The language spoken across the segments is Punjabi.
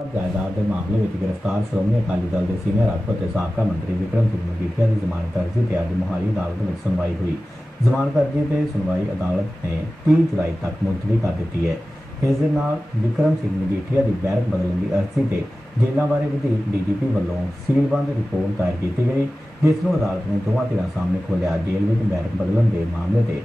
ਪਰ ਜਾਇਦਾਦ ਦੇ ਮਾਮਲੇ ਵਿੱਚ ਗ੍ਰਿਫਤਾਰ ਸ਼੍ਰੋਮਣੀ ਅਕਾਲੀ ਦਲ ਦੇ ਸੀਨੀਅਰ ਆਗੂ ਅਤੇ ਸਾਬਕਾ ਮੰਤਰੀ ਵਿਕਰਮ ਸਿੰਘ ਮਜੀਠੀਆ ਦੀ ਜ਼ਮਾਨਤ ਅਰਜ਼ੀ ਤੇ ਅੱਜ ਮੁਹਾਲੀ ਅਦਾਲਤ ਵਿੱਚ ਸੁਣਵਾਈ ਹੋਈ। ਜ਼ਮਾਨਤ ਅਰਜ਼ੀ ਤੇ ਸੁਣਵਾਈ ਅਦਾਲਤ ਨੇ 30 ਜੁਲਾਈ ਤੱਕ ਮੁਲਤਵੀ ਕਰ ਦਿੱਤੀ ਹੈ। ਇਸ ਦੇ ਨਾਲ ਵਿਕਰਮ ਸਿੰਘ ਮਜੀਠੀਆ ਦੀ ਬੈਰਕ ਬਦਲਣ ਦੀ ਅਰਜ਼ੀ ਤੇ ਜੇਲ੍ਹਾਂ ਬਾਰੇ ਵਧੀਕ ਡੀਜੀਪੀ ਵੱਲੋਂ ਸੀਲਬੰਦ ਰਿਪੋਰਟ ਦਾਇਰ ਕੀਤੀ ਗਈ, ਜਿਸ ਨੂੰ ਅਦਾਲਤ ਨੇ ਦੋਵਾਂ ਧਿਰਾਂ ਸਾਹਮਣੇ ਖੋਲ੍ਹਿਆ। ਜੇਲ੍ਹ ਵਿੱਚ ਬੈਰਕ ਬਦਲਣ ਦੇ ਮਾਮਲੇ ਤੇ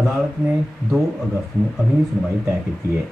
ਅਦਾਲਤ ਨੇ 2 ਅਗਸਤ ਨੂੰ ਅਗਲੀ ਸੁਣਵਾਈ ਤੈਅ ਕੀਤੀ ਹੈ।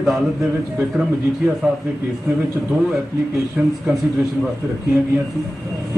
ਅਦਾਲਤ ਦੇ ਵਿੱਚ ਵਿਕਰਮ ਮਜੀਠੀਆ ਸਾਹਿਬ ਦੇ ਕੇਸ ਦੇ ਵਿੱਚ ਦੋ ਐਪਲੀਕੇਸ਼ਨਸ ਕੰਸੀਡਰੇਸ਼ਨ ਵਾਸਤੇ ਰੱਖੀਆਂ ਗਈਆਂ ਸੀ।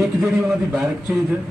ਇੱਕ ਜਿਹੜੀ ਉਹਨਾਂ ਦੀ ਬੈਰਕ ਚੇਂਜ ਹੈ,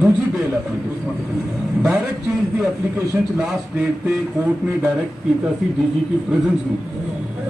ਦੂਜੀ ਬੇਲ ਐਪਲੀਕੇਸ਼ਨ ਬੈਰਕ ਚੇਂਜ ਦੀ ਐਪਲੀਕੇਸ਼ਨ ਚ ਲਾਸਟ ਡੇਟ ਤੇ ਕੋਰਟ ਨੇ ਡਾਇਰੈਕਟ ਕੀਤਾ ਸੀ ਡੀਜੀਪੀ ਪ੍ਰਿਜ਼ਨਸ ਨੂੰ।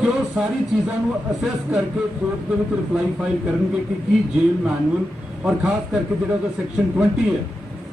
ਕਿ ਉਹ ਸਾਰੀ ਚੀਜ਼ਾਂ ਨੂੰ ਅਸੈਸ ਕਰਕੇ ਕੋਰਟ ਦੇ ਵਿੱਚ ਰਿਪਲਾਈ ਫਾਈਲ ਕਰਨਗੇ ਕਿ ਕੀ ਜੇਲ ਮੈਨੂਅਲ ਔਰ ਖਾਸ ਕਰਕੇ ਜਿਹੜਾ ਉਹਦਾ ਸੈਕਸ਼ਨ 20 ਹੈ,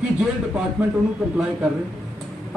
ਕਿ ਜੇਲ ਡਿਪਾਰਟਮੈਂਟ ਉਹਨੂੰ ਕੰਪਲਾਈ ਕਰ ਰਿਹਾ।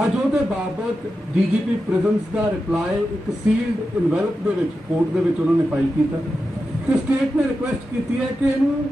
ਅੱਜ ਉਹਦੇ ਬਾਬਤ ਡੀਜੀਪੀ ਪ੍ਰਿਜ਼ਨਸ ਦਾ ਰਿਪਲਾਈ ਇੱਕ ਸੀਲਡ ਇਨਵੈਲਪ ਦੇ ਵਿੱਚ ਕੋਰਟ ਦੇ ਵਿੱਚ ਉਹਨਾਂ ਨੇ ਫਾਈਲ ਕੀਤਾ। ਤੇ ਸਟੇਟ ਨੇ ਰਿਕੁਐਸਟ ਕੀਤੀ ਹੈ ਕਿ ਇਹਨੂੰ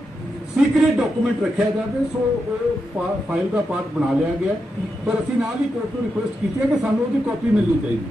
ਸੀਕ੍ਰੀਟ ਡਾਕੂਮੈਂਟ ਰੱਖਿਆ ਜਾਵੇ ਸੋ ਉਹ ਫਾਈਲ ਦਾ ਪਾਰਟ ਬਣਾ ਲਿਆ ਗਿਆ। ਪਰ ਅਸੀਂ ਨਾਲ ਹੀ ਕੋਰਟ ਨੂੰ ਰਿਕੁਐਸਟ ਕੀਤੀ ਹੈ ਕਿ ਸਾਨੂੰ ਉਹਦੀ ਕਾਪੀ ਮਿਲਣੀ ਚਾਹੀਦੀ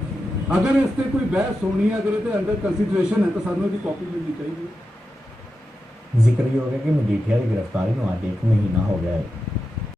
ਅਗਰ ਇਸ ਤੇ ਕੋਈ ਬਹਿਸ ਹੋਣੀ ਹੈ, ਅਗਰ ਇਹਦੇ ਅੰਡਰ ਕੰਸੀਡਰੇਸ਼ਨ ਹੈ, ਤਾਂ ਸਾਨੂੰ ਇਹਦੀ ਕਾਪੀ ਮਿਲਣੀ ਚਾਹੀਦੀ ਹੈ। ਜ਼ਿਕਰਯੋਗ ਹੈ ਕਿ ਮਜੀਠੀਆ ਦੀ ਗ੍ਰਿਫਤਾਰੀ ਨੂੰ ਅੱਜ ਇੱਕ ਮਹੀਨਾ ਹੋ ਗਿਆ ਹੈ।